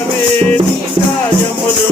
చేసినవే నీ కార్యములు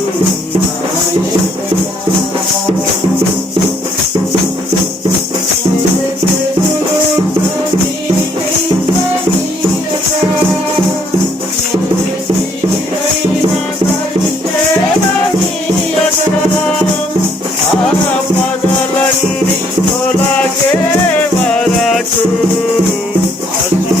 Arjun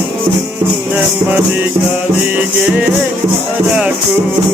Namadi Kalige Arakuru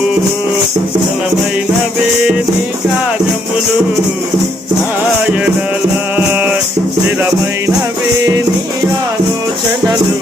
ఉన్నవే నీ ఆలోచనలు.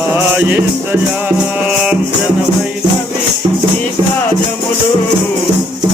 ఆయనమైనవి నీ కార్యములు.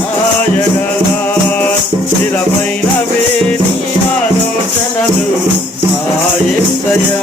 ఆయగలా స్థిరమైనవే నీ ఆలోచనలు. ఆయా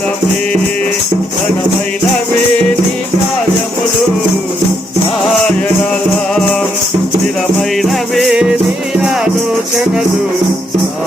స్థిరమైనవే నీ ఆలోచనలు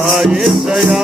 ఆయసయా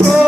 కో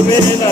వేలదా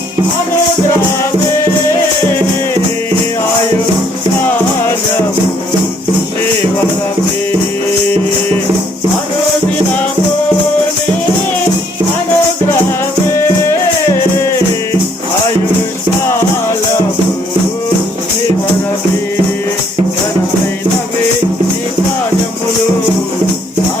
Oh.